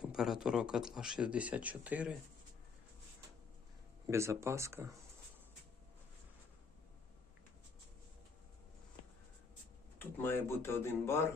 Температура котла 64. Безопаска. Тут має бути один бар.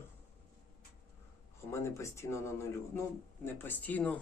У мене постійно на нулю. Ну, не постійно.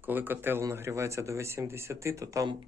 Коли котел нагрівається до 80, то там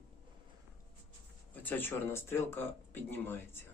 оця чорна стрілка піднімається.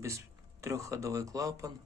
Без трьохходовий клапан,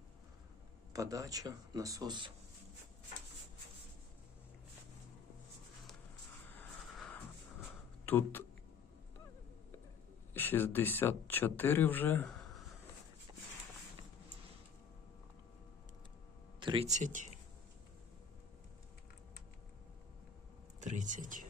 подача, насос. Тут 64 вже. 30. 30.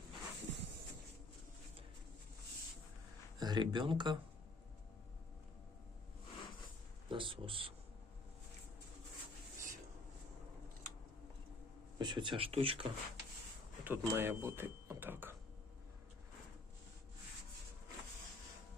Гребенка. Насос. Ось оця штучка. Тут має бути отак.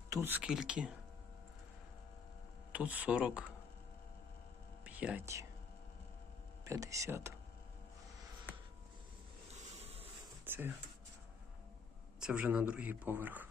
Тут скільки? Тут 45. 50. Це, це вже на другий поверх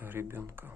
гребенка.